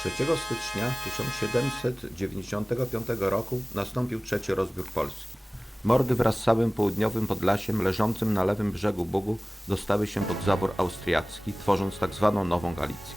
3 stycznia 1795 roku nastąpił trzeci rozbiór Polski. Mordy wraz z całym południowym Podlasiem leżącym na lewym brzegu Bugu dostały się pod zabór austriacki, tworząc tzw. Nową Galicję.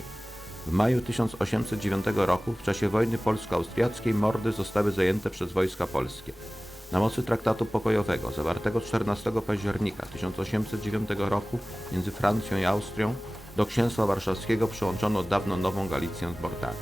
W maju 1809 roku, w czasie wojny polsko-austriackiej, Mordy zostały zajęte przez wojska polskie. Na mocy traktatu pokojowego zawartego 14 października 1809 roku między Francją i Austrią do księstwa warszawskiego przyłączono dawno Nową Galicję z Mordami.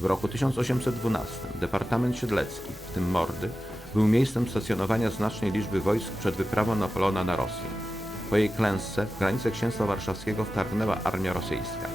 W roku 1812 Departament Siedlecki, w tym Mordy, był miejscem stacjonowania znacznej liczby wojsk przed wyprawą Napoleona na Rosję. Po jej klęsce w granice księstwa warszawskiego wtargnęła armia rosyjska.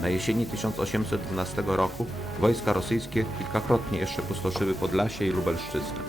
Na jesieni 1812 roku wojska rosyjskie kilkakrotnie jeszcze pustoszyły Podlasie i Lubelszczyznę.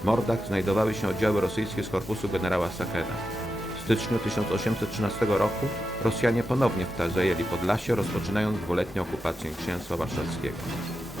W Mordach znajdowały się oddziały rosyjskie z korpusu generała Sakena. W styczniu 1813 roku Rosjanie ponownie zajęli Podlasie, rozpoczynając dwuletnią okupację księstwa warszawskiego.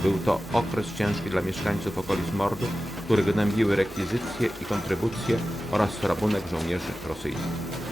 Był to okres ciężki dla mieszkańców okolic Mordu, których gnębiły rekwizycje i kontrybucje oraz rabunek żołnierzy rosyjskich.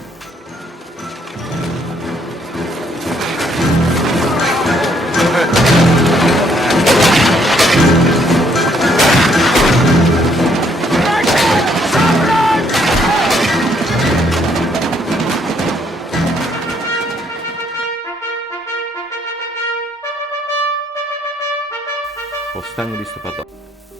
Powstanie listopadowe.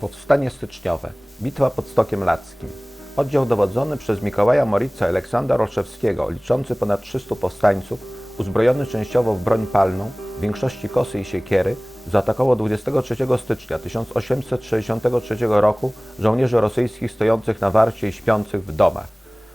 Powstanie styczniowe. Bitwa pod Stokiem Lackim. Oddział dowodzony przez Mikołaja Morica Aleksandra Roszewskiego, liczący ponad 300 powstańców, uzbrojony częściowo w broń palną, w większości kosy i siekiery, zaatakował 23 stycznia 1863 roku żołnierzy rosyjskich stojących na warcie i śpiących w domach.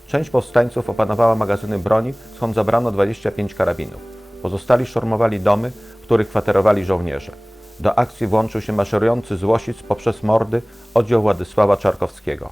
Część powstańców opanowała magazyny broni, skąd zabrano 25 karabinów. Pozostali szturmowali domy, w których kwaterowali żołnierze. Do akcji włączył się maszerujący z Łosic poprzez mordy oddział Władysława Czarkowskiego.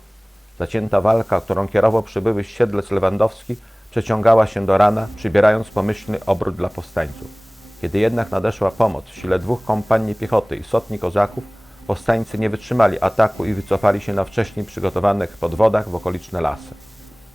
Zacięta walka, którą kierował przybyły siedlec Lewandowski, przeciągała się do rana, przybierając pomyślny obrót dla powstańców. Kiedy jednak nadeszła pomoc w sile dwóch kompanii piechoty i sotni kozaków, powstańcy nie wytrzymali ataku i wycofali się na wcześniej przygotowanych podwodach w okoliczne lasy.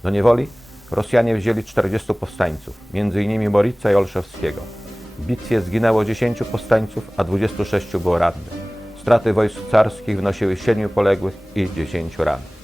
Do niewoli Rosjanie wzięli 40 powstańców, m.in. Morica i Olszewskiego. W bitwie zginęło 10 powstańców, a 26 było rannych. Straty wojsk carskich wynosiły 7 poległych i 10 rannych.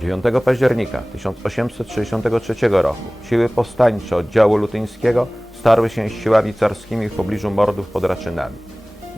9 października 1863 roku siły powstańcze oddziału lutyńskiego starły się z siłami carskimi w pobliżu mordów pod Raczynami.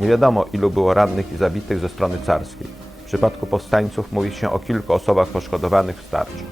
Nie wiadomo ilu było rannych i zabitych ze strony carskiej. W przypadku powstańców mówi się o kilku osobach poszkodowanych w starciu.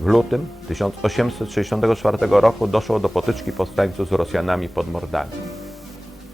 W lutym 1864 roku doszło do potyczki powstańców z Rosjanami pod Mordami.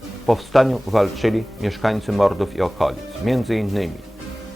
W powstaniu walczyli mieszkańcy Mordów i okolic, innymi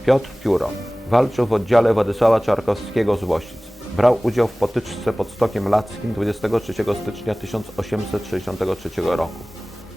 Piotr Pióro walczył w oddziale Władysława Czarkowskiego z Łosic. Brał udział w potyczce pod Stokiem Lackim 23 stycznia 1863 roku.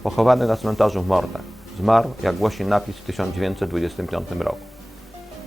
Pochowany na cmentarzu w Mordach. Zmarł, jak głosi napis w 1925 roku.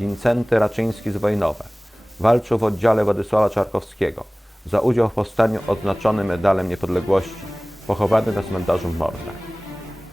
Wincenty Raczyński z Wojnowa. Walczył w oddziale Władysława Czarkowskiego. Za udział w powstaniu odznaczony medalem niepodległości. Pochowany na cmentarzu w Mordach.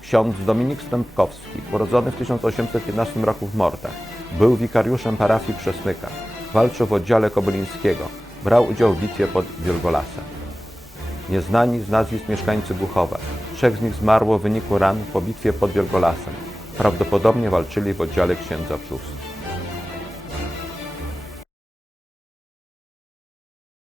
Ksiądz Dominik Stępkowski, urodzony w 1815 roku w Mordach, był wikariuszem parafii Przesmyka. Walczył w oddziale Kobylińskiego. Brał udział w bitwie pod Wielgolasem. Nieznani z nazwisk mieszkańcy Głuchowa. Trzech z nich zmarło w wyniku ran po bitwie pod Wielgolasem. Prawdopodobnie walczyli w oddziale księdza Brzóz.